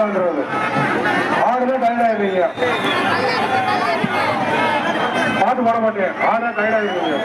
மாட்டீங்க பாட்டு போட மாட்டேன். ஆனா டயர்டா இருக்குது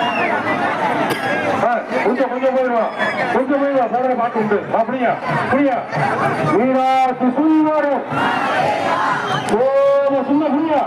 சார், கொஞ்சம் கொஞ்சம் போயிடுவா. கொஞ்சம் போயிடுவா. போடுற பாட்டு உண்டு. அப்படியா புரியா வீரா சுசுந்தரம் ஓ சும்மா புரியா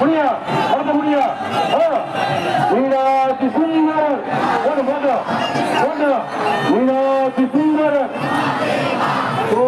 புரியா படத்த முடியா வீரா சுசுந்தரம் போட்டு போட்டு போட்டு வீரா சுசுந்தரம் ஓ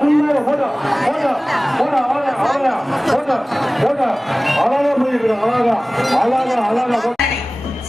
சுந்தர போட போட போட அழகா அழகா போட போட அழகா போயிருக்கிறோம் அழகா அழகா அழகா போட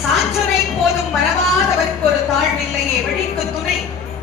சாற்றுரை போதும் மறவாதவர்க்கு ஒரு தாழ்வில்லையே வழிக்கு துணை.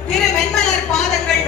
திரு மென்மலர் பாதங்கள்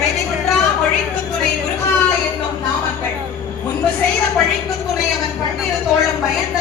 துணை முருகா என்னும் நாமங்கள். முன்பு செய்த பழிக்கு துணை அவன் பன்னிரு தோளும் பயந்த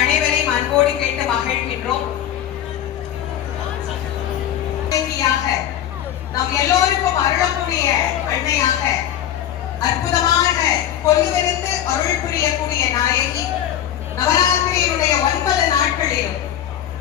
அனைவரையும் அன்போடு கேட்டு மகிழ்கின்றோம். நாம் எல்லோருக்கும் அருளக்கூடிய அன்னையாக அற்புதமாக கொல்லுவிருந்து அருள் புரியக்கூடிய நாயகி. நவராத்திரியினுடைய ஒன்பது நாட்களிலும்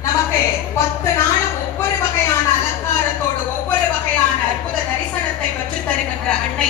நமக்கு பத்து நாளும் ஒவ்வொரு வகையான அலங்காரத்தோடு ஒவ்வொரு வகையான அற்புத தரிசனத்தை பெற்று தருகின்ற அன்னை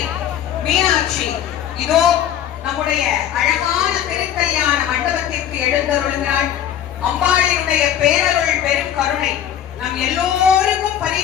மீனாட்சி. இதோ நம்முடைய அழகான திருக்கல்யாண மண்டபத்திற்கு எழுந்தருளுகிறாள். அம்பாளினுடைய பேரருள் பெரும் கருணை. நம் எல்லோருக்கும் பரி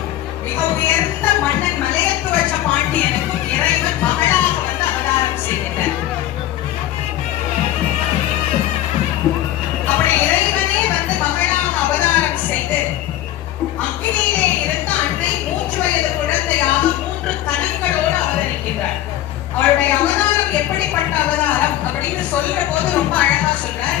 அப்படின்னு சொல்ற போது ரொம்ப அழகா சொல்றார்.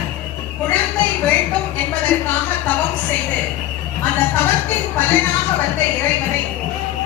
குழந்தை வேண்டும் என்பதற்காக தவம் செய்து அந்த தவத்தின் பலனாக வந்த இறைவனை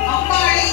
அம்பாளை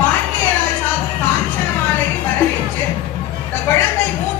பாண்டியராஜாவும் காஞ்சனமாலையும் வரவேற்று இந்த குழந்தை மூன்று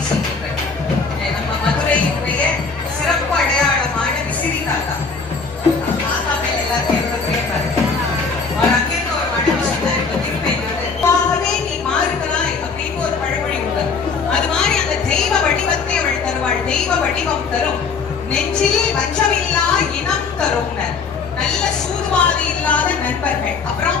நெஞ்சில் வஞ்சமில்லா இனம் தருணர் நல்ல சூதுவாது இல்லாத நண்பர்கள். அப்புறம்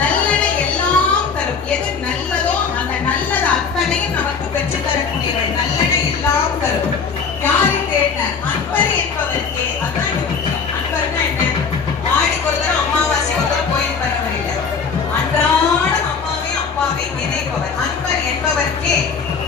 நல்லன எல்லாம் தரும். எது நல்லதோ அந்த நல்லது அத்தனையும் நமக்கு பெற்று தரக்கூடியவள் நல்லன எல்லாம் தரும். யாரை தேடின அன்பர் என்பவருக்கே. அதான் அன்பர்னா என்ன? ஆடிக்கு ஒருத்தர் அம்மாவாசி ஒருத்தர் கோயில் வரவில்லை அம்மாவையும் அப்பாவையும் நினைப்பவர். அன்பர் என்பவர்க்கே.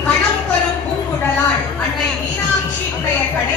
கணம் தரும் பூங்குடலாள். அன்னை மீனாட்சி உடைய கடை